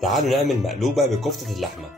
تعالوا نعمل مقلوبة بكفتة اللحمة.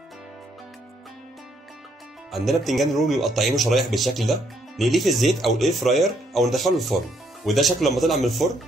عندنا بتنجان رومي مقطعينه شرايح بالشكل ده. نقليه في الزيت أو الإير فراير أو ندخله الفرن. وده شكله لما طلع من الفرن.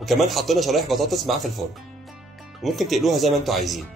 وكمان حطينا شرايح بطاطس معاه في الفرن. وممكن تقلوها زي ما أنتوا عايزين.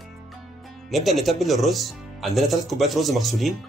نبدأ نتبل الرز. عندنا 3 كوبايات رز مغسولين.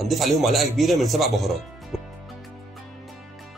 هنضيف عليهم معلقة كبيرة من سبع بهارات.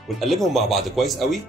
ونقلبهم مع بعض كويس قوي.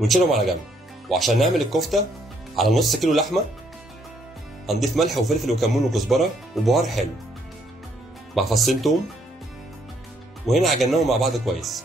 ونشيلهم على جنب. وعشان نعمل الكفتة على نص كيلو لحمة هنضيف ملح وفلفل وكمون وكزبرة وبهار حلو. مع فصين توم وهنا عجناهم مع بعض كويس.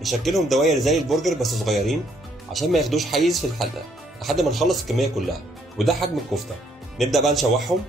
نشكلهم دواير زي البرجر بس صغيرين عشان ما ياخدوش حيز في الحلة لحد ما نخلص الكمية كلها. وده حجم الكفتة. نبدأ بقى نشوحهم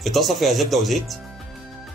في طاسة فيها زبدة وزيت.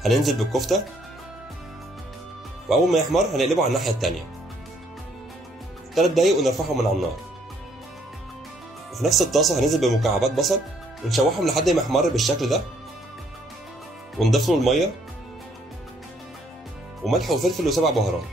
هننزل بالكفتة. وأول ما يحمر هنقلبه على الناحية التانية. ثلاث دقايق ونرفعهم من على النار. وفي نفس الطاسة هننزل بمكعبات بصل ونشوحهم لحد ما يحمر بالشكل ده. ونضيف له المية. وملح وفلفل وسبع بهارات.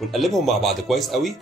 ونقلبهم مع بعض كويس قوي.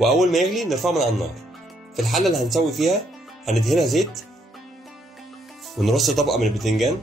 وأول ما يغلي نرفعه من على النار. في الحلة اللي هنسوي فيها هندهنها زيت. ونرص طبقة من البتنجان.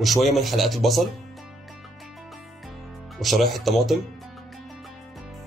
وشوية من حلقات البصل. وشرايح الطماطم.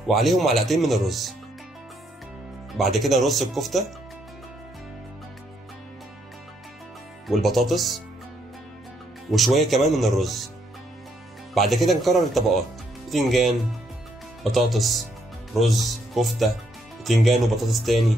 وعليهم معلقتين من الرز. بعد كده نرص الكفتة والبطاطس وشوية كمان من الرز. بعد كده نكرر الطبقات. بتنجان بطاطس رز كفتة بتنجان وبطاطس تاني.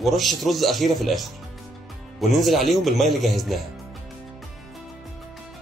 ورشة رز أخيرة في الآخر. وننزل عليهم بالمية اللي جهزناها.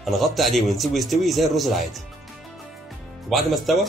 هنغطي عليه ونسيبه يستوي زي الرز العادي. وبعد ما استوى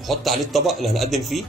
نحط عليه الطبق اللي هنقدم فيه.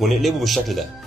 ونقلبه بالشكل ده.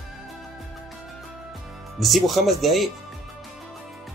نسيبه خمس دقايق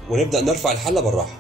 ونبدأ نرفع الحلة بالراحة.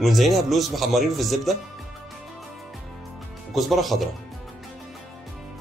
ونزينها بلوز محمرينه في الزبدة. وكزبرة خضراء.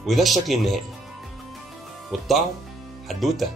وده الشكل النهائي. والطعم حدوتة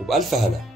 وبألف هنا.